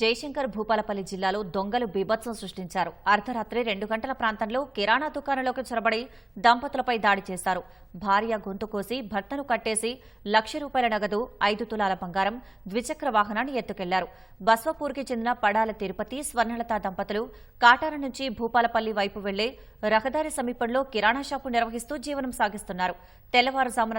జయశంకర్ భూపాలపల్లి జిల్లాలో దొంగలు బీభత్సం సృష్టించారు. అర్ధరాత్రి రెండు గంటల ప్రాంతంలో కిరాణా దుకాణంలోకి చొరబడి దంపతులపై దాడి చేశారు. భార్య గొంతు కోసి భర్తను కట్టేసి లక్ష రూపాయల నగదు ఐదు తులాల బంగారం ద్విచక్ర వాహనాన్ని ఎత్తుకెళ్ళారు. బస్వపూర్కి చెందిన పడాల తిరుపతి స్వర్ణలత దంపతులు కాటార నుంచి భూపాలపల్లి వైపు వెళ్ళే రహదారి సమీపంలో కిరాణా షాపు నిర్వహిస్తూ జీవనం సాగిస్తున్నారు. తెల్లవారుజామున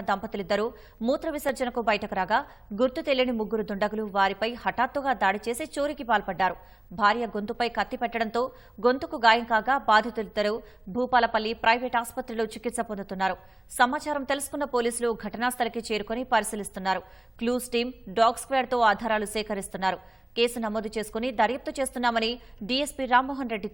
దంపతులిద్దరూ మూత్ర విసర్జనకు బయటకు రాగా గుర్తు తెలియని ముగ్గురు దుండగులు వారిపై హఠాత్తుగా దాడి చేసి చోరీకి పాల్పడ్డారు. భార్య గొంతుపై కత్తి పెట్టడంతో గొంతుకు గాయం కాగా బాధితులిద్దరూ భూపాలపల్లి ప్రైవేట్ ఆసుపత్రిలో చికిత్స పొందుతున్నారు. సమాచారం తెలుసుకున్న పోలీసులు ఘటనాస్థలికి చేరుకుని పరిశీలిస్తున్నారు. క్లూస్ టీం డాగ్ స్క్వేర్తో ఆధారాలు సేకరిస్తున్నారు. కేసు నమోదు చేసుకుని దర్యాప్తు చేస్తున్నామని డీఎస్పీ రామ్మోహన్ రెడ్డి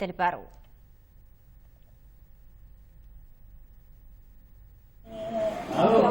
తెలిపారు.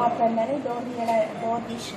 మాట్లాడినారు డోర్ డోర్ తీసి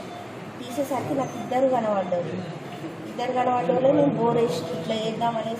తీసేసరికి నాకు ఇద్దరు కనబడ్డారు. ఇద్దరు కనబడ్డారు నేను బోర్ వేసి ఇట్లా వేద్దాం అది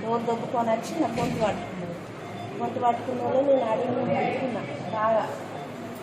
డోర్ దొబ్బుకొని వచ్చి నా గొంతు పట్టుకున్నాను గొంతు పట్టుకున్న వాళ్ళు నేను అడిగి ముట్టుకున్నా బాగా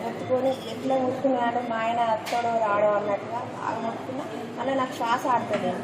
ముట్టుకొని ఎట్లా ముట్టుకున్నా అంటే మా ఆయన అత్తడో రాడో అన్నట్టుగా బాగా ముట్టుకున్నా. అలా నాకు శ్వాస ఆడతలేదు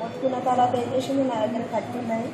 ముట్టుకున్న తర్వాత ఏం చేసింది? నా దగ్గర కత్తి ఉన్నది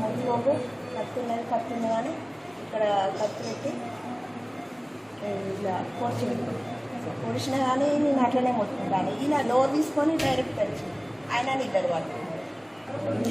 ముట్టుకోకు. కత్తి ఉన్నది కానీ ఇక్కడ కత్తి పెట్టి ఇలా పొడిచి పొడిచిన కానీ నేను అట్లనే ముట్టుకుంటాను ఇలా లోన్ తీసుకొని డైరెక్ట్ తెలిసి ఆయన ఇద్దరు వాళ్ళు.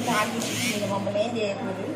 నాకు మమ్మల్ని ఏం చేయకూడదు.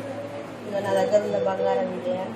ఇక నా దగ్గర ఉన్న బంగారం ఇదే అని